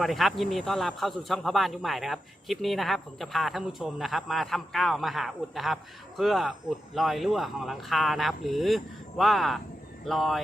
วัสดีครับยินดีต้อนรับเข้าสู่ช่องพ่อบ้านยุคใหม่นะครับคลิปนี้นะครับผมจะพาท่านผู้ชมนะครับ มาทำก้าวมาหาอุดนะครับ เพื่ออุดรอยรั่วของหลังคานะครับ หรือว่ารอย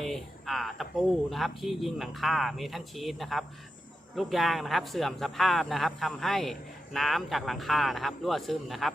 อตะปูนะครับ ที่ยิงหลังคาเมทัลชีตนะครับ ลูกยางนะครับเสื่อมสภาพนะครับทำให้น้ำจากหลังคานะครับรั่วซึมนะครับ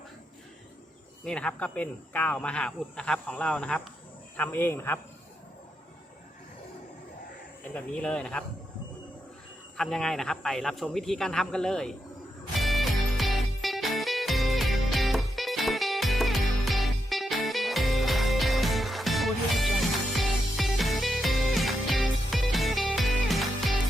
นี่นะครับก็เป็นก้าวมาหาอุดนะครับของเรานะครับทำเองนะครับ เป็นแบบนี้เลยนะครับ ทำยังไงนะครับ ไปรับชมวิธีการทำกันเลย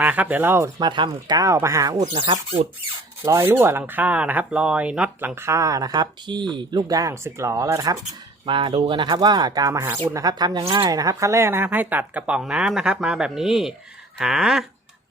มาครับ เดี๋ยวเรามาทำก้าวมหาอุดนะครับ อุดรอยรั่วหลังคานะครับ รอยน็อตหลังคานะครับ ที่ลูกย่างสึกหลอแล้วนะครับ มาดูกันนะครับว่ากาวมหาอุดนะครับทำยังไงนะครับขั้นแรกนะครับ ให้ตัดกระป๋องน้ำนะครับ มาแบบนี้หา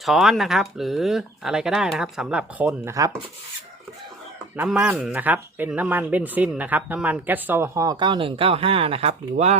ช้อนนะครับ หรืออะไรก็ได้นะครับสำหรับคนนะครับ น้ำมันนะครับ เป็นน้ำมันเบนซินนะครับ น้ำมันแก๊สโซฮอล์9195 นะครับ หรือว่า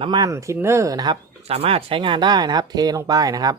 น้ำมันทินเนอร์นะครับ สามารถใช้งานได้นะครับ เทลงไปนะครับ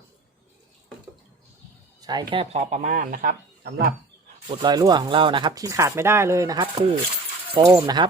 ใช้แค่พอประมาณนะครับสำหรับอุดรอยรั่วของเรานะครับ ที่ขาดไม่ได้เลยนะครับ คือโฟมนะครับ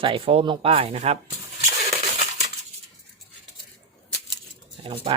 ใส่โฟมลงไปนะครับ ใส่ลงไป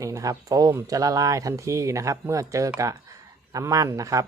นี่นะครับ โฟมจะละลายทันทีนะครับ เมื่อเจอกับน้ำมันนะครับ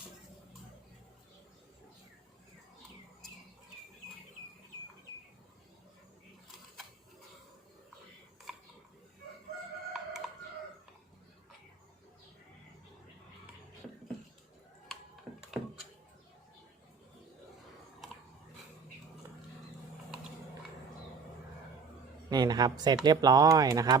นี่นะครับ เสร็จเรียบร้อยนะครับ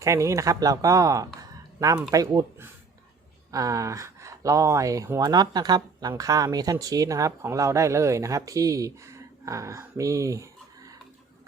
แค่นี้นะครับเราก็นำไปอุดอ่ารอยหัวน็อตนะครับ หลังคาเมทัลชีตนะครับของเราได้เลยนะครับที่มี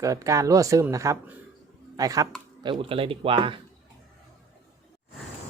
เกิดการรั่วซึมนะครับ ไปครับ ไปอุดกันเลยดีกว่า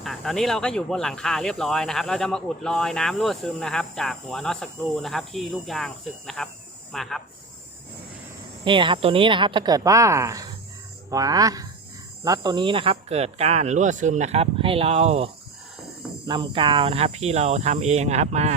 อตอนนี้เราก็อยู่บนหลังคาเรียบร้อยนะครับ เราจะมาอุดรอยน้ำรั่วซึมนะครับ จากหัวน็อตสกรูนะครับ ที่ลูกยางสึกนะครับมาครับ นี่นะครับตัวนี้นะครับถ้าเกิดว่าหัวน็อตตัวนี้นะครับ เกิดการรั่วซึมนะครับ ให้เรานำกาวนะครับ ที่เราทำเองนะครับมา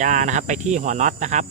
ยานะครับ ไปที่หัวน็อตนะครับ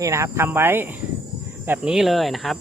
นี่นะครับทำไว้แบบนี้เลยนะครับ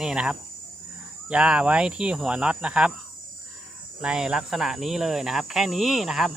นี่นะครับย่าไว้ที่หัวน็อตนะครับ ในลักษณะนี้เลยนะครับ แค่นี้นะครับ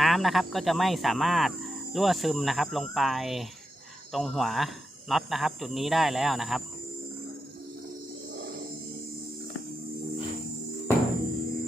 น้ำนะครับก็จะไม่สามารถรั่วซึมนะครับ ลงไปตรงหัวน็อตนะครับ จุดนี้ได้แล้วนะครับ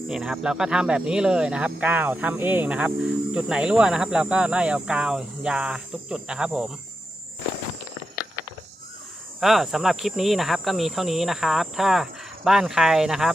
นี่นะครับเราก็ทำแบบนี้เลยนะครับกาวทำเองนะครับ จุดไหนรั่วนะครับ เราก็ไล่เอากาวยาทุกจุดนะครับผม ก็สำหรับคลิปนี้นะครับก็มีเท่านี้นะครับ ถ้าบ้านใครนะครับ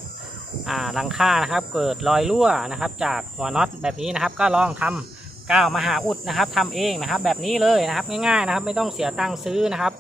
หลังคานะครับเกิดรอยรั่วนะครับ จากหัวน็อตแบบนี้นะครับ ก็ลองทำก้าวมหาอุดนะครับทำเองนะครับ แบบนี้เลยนะครับง่ายๆนะครับ ไม่ต้องเสียตังค์ซื้อนะครับ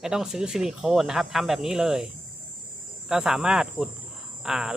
ไม่ต้องซื้อซิลิโคนนะครับทำแบบนี้เลย ก็สามารถอุด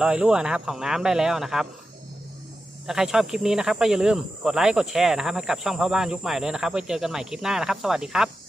รอยรั่วนะครับ ของน้ำได้แล้วนะครับถ้าใครชอบคลิปนี้นะครับก็อย่าลืมกดไลค์กดแชร์นะครับให้กับช่องพ่อบ้านยุคใหม่เลยนะครับไว้เจอกันใหม่คลิปหน้านะครับ สวัสดีครับ